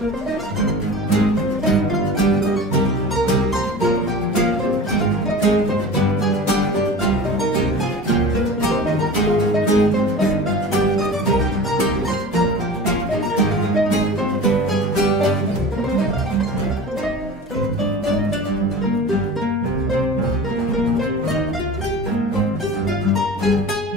Müzik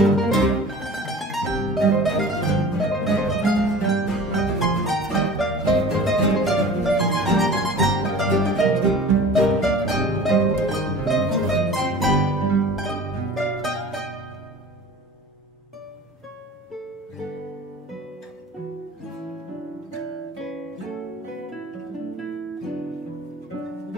Müzik